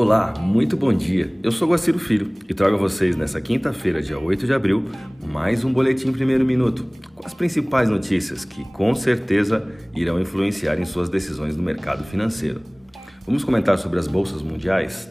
Olá, muito bom dia. Eu sou Guaciro Filho e trago a vocês nessa quinta-feira, dia 8 de abril, mais um boletim primeiro minuto com as principais notícias que com certeza irão influenciar em suas decisões no mercado financeiro. Vamos comentar sobre as bolsas mundiais?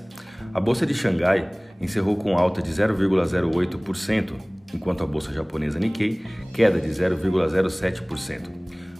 A bolsa de Xangai encerrou com alta de 0,08%, enquanto a bolsa japonesa Nikkei queda de 0,07%.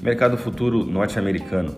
Mercado futuro norte-americano.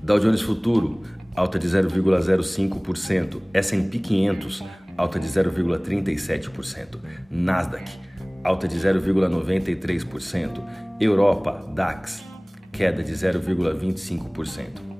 Dow Jones Futuro alta de 0,05%, S&P 500, alta de 0,37%, Nasdaq, alta de 0,93%, Europa, DAX, queda de 0,25%.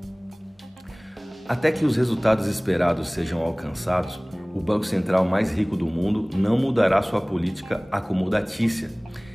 Até que os resultados esperados sejam alcançados, o Banco Central mais rico do mundo não mudará sua política acomodatícia.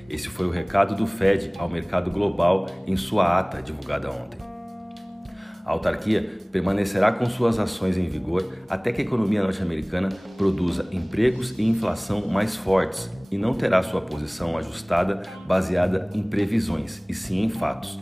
Esse foi o recado do Fed ao mercado global em sua ata divulgada ontem. A autarquia permanecerá com suas ações em vigor até que a economia norte-americana produza empregos e inflação mais fortes e não terá sua posição ajustada baseada em previsões, e sim em fatos.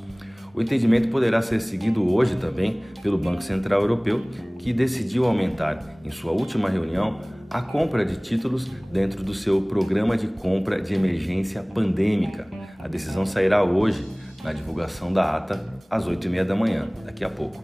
O entendimento poderá ser seguido hoje também pelo Banco Central Europeu, que decidiu aumentar, em sua última reunião, a compra de títulos dentro do seu programa de compra de emergência pandêmica. A decisão sairá hoje na divulgação da ata às 8h30 da manhã, daqui a pouco.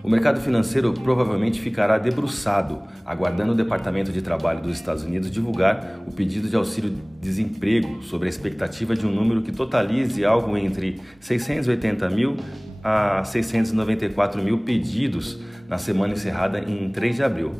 O mercado financeiro provavelmente ficará debruçado, aguardando o Departamento de Trabalho dos Estados Unidos divulgar o pedido de auxílio-desemprego sobre a expectativa de um número que totalize algo entre 680 mil a 694 mil pedidos na semana encerrada em 3 de abril.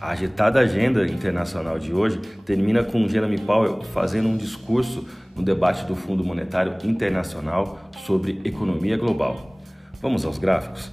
A agitada agenda internacional de hoje termina com Jeremy Powell fazendo um discurso no debate do Fundo Monetário Internacional sobre economia global. Vamos aos gráficos?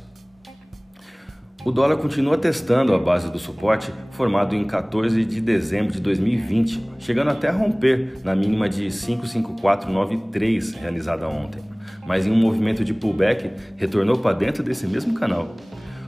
O dólar continua testando a base do suporte formado em 14 de dezembro de 2020, chegando até a romper na mínima de 55493 realizada ontem, mas em um movimento de pullback retornou para dentro desse mesmo canal.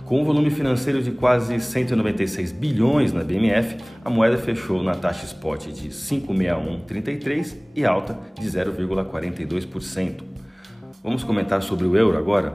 Com um volume financeiro de quase 196 bilhões na BMF, a moeda fechou na taxa spot de 561,33 e alta de 0,42%. Vamos comentar sobre o euro agora?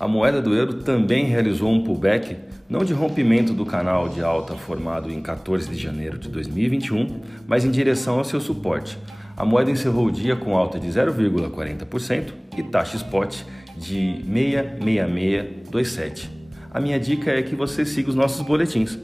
A moeda do euro também realizou um pullback, não de rompimento do canal de alta formado em 14 de janeiro de 2021, mas em direção ao seu suporte. A moeda encerrou o dia com alta de 0,40% e taxa spot de 66627. A minha dica é que você siga os nossos boletins,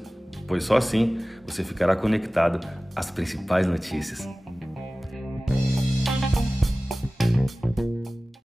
pois só assim você ficará conectado às principais notícias.